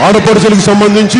ఆడపడుచులకు సంబంధించి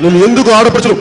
నేను ఎందుకు ఆడపడుచులు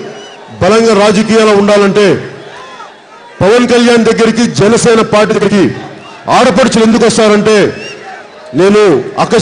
బలంగా రాజకీయాలు ఉండాలంటే పవన్ కళ్యాణ్ దగ్గరికి జనసేన పార్టీ దగ్గరికి ఆడపడుచులు ఎందుకు వస్తారంటే నేను అక్క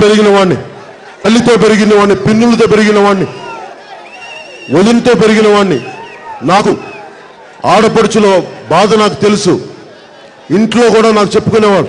పెరిగిన వాడిని తల్లితో పెరిగిన వాడిని పిన్నులతో పెరిగిన వాడిని వదినతో పెరిగిన వాడిని నాకు ఆడపడుచుల బాధ నాకు తెలుసు. ఇంట్లో కూడా నాకు చెప్పుకునేవాడు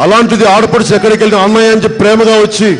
అలాంటిది ఆడపడుచు ఎక్కడికి వెళ్ళిన అన్నయ్య అని చెప్పి ప్రేమగా వచ్చి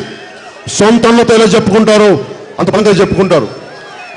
సొంత ఎలా చెప్పుకుంటారో అంత బలంగా చెప్పుకుంటారు.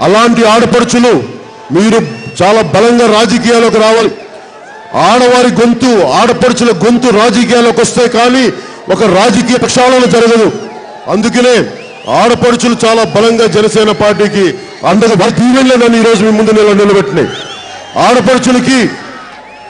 అలాంటి ఆడపడుచులు మీరు చాలా బలంగా రాజకీయాల్లోకి రావాలి. ఆడవారి గొంతు ఆడపడుచుల గొంతు రాజకీయాల్లోకి వస్తే కానీ ఒక రాజకీయ ప్రక్షాళన జరగదు. అందుకనే ఆడపడుచులు చాలా బలంగా జనసేన పార్టీకి అండగా వారి నన్ను ఈరోజు మీ ముందు నిల నిలబెట్టినాయి. ఆడపడుచులకి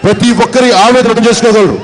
ప్రతి ఒక్కరి ఆవేదన అర్థం చేసుకోగలరు.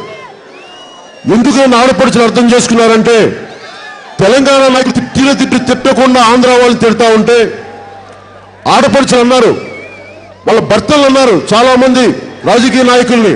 ఎందుకు నన్ను ఆడపడుచులు అర్థం చేసుకున్నారంటే తెలంగాణ నాయకులు తిట్టిన తిట్టి తిట్టకుండా ఆంధ్ర వాళ్ళు తిడతా ఉంటే ఆడపడుచులు అన్నారు వాళ్ళ భర్తలు అన్నారు చాలామంది రాజకీయ నాయకుల్ని.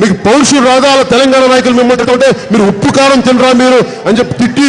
మీకు పౌరుషులు రాదా? అలా తెలంగాణ నాయకులు మిమ్మల్ని తిట్టుంటే మీరు ఉప్పు కారం తినరా మీరు? అని చెప్పి తిట్టి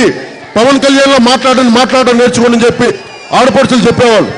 పవన్ కళ్యాణ్లో మాట్లాడండి మాట్లాడడం నేర్చుకోండి అని చెప్పి ఆడపడుచులు చెప్పేవాళ్ళు.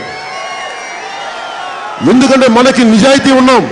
ఎందుకంటే మనకి నిజాయితీ ఉన్నాం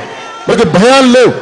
మనకి భయాలు లేవు.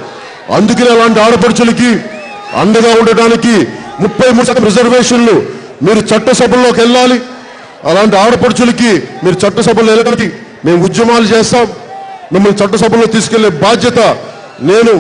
అందుకనే అలాంటి ఆడపడుచులకి అండగా ఉండటానికి ముప్పై మూడు శాతం రిజర్వేషన్లు మీరు చట్టసభల్లోకి వెళ్ళాలి. అలాంటి ఆడపడుచులకి మీరు చట్టసభలో వెళ్ళడానికి మేము ఉద్యమాలు చేస్తాం. మిమ్మల్ని చట్టసభలో తీసుకెళ్ళే బాధ్యత నేను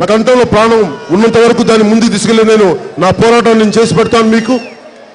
నా కంఠంలో ప్రాణం ఉన్నంత వరకు దాన్ని ముందుకు తీసుకెళ్ళే నేను నా పోరాటం నేను చేసి పెడతాను మీకు.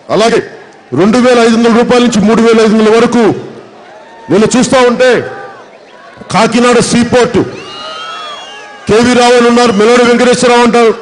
అలాగే రెండు వేల ఐదు వందల రూపాయల నుంచి మూడు వేల ఐదు వందల వరకు నేను చూస్తూ ఉంటే కాకినాడ సీపోర్టు కేవీ రావు అని ఉన్నారు మెలోడి వెంకటేశ్వరరావు అంటారు.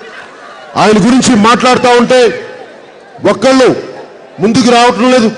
ఆయన గురించి మాట్లాడుతూ ఉంటే ఒక్కళ్ళు ముందుకు రావటం లేదు.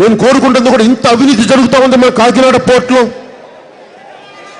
నేను కోరుకుంటుంది కూడా ఇంత అవినీతి జరుగుతూ ఉంది మన కాకినాడ పోర్టులో.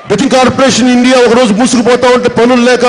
డ్రెడ్జింగ్ కార్పొరేషన్ ఇండియా ఒకరోజు మూసుకుపోతా ఉంటే పనులు లేక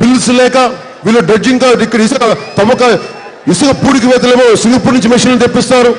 బిల్స్ లేక వీళ్ళు డ్రెడ్జింగ్ ఇక్కడ ఇసుక తమక ఇసుక పూడికి వేతలేమో సింగపూర్ నుంచి మెషిన్లు తెప్పిస్తారు.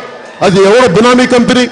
అది ఎవరో బినామీ కంపెనీ.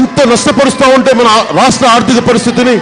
ఇంత నష్టపరుస్తూ ఉంటే మన రాష్ట్ర ఆర్థిక పరిస్థితిని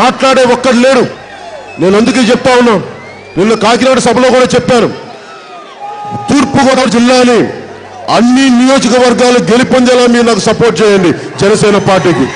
మాట్లాడే ఒక్కడు లేడు. నేను అందుకే చెప్తా ఉన్నాను నిన్న కాకినాడ సభలో కూడా చెప్పాను తూర్పుగోదావరి జిల్లాని అన్ని నియోజకవర్గాలు గెలిపొందేలా మీరు నాకు సపోర్ట్ చేయండి జనసేన పార్టీకి.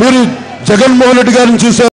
మీరు జగన్మోహన్ రెడ్డి గారిని చూశారు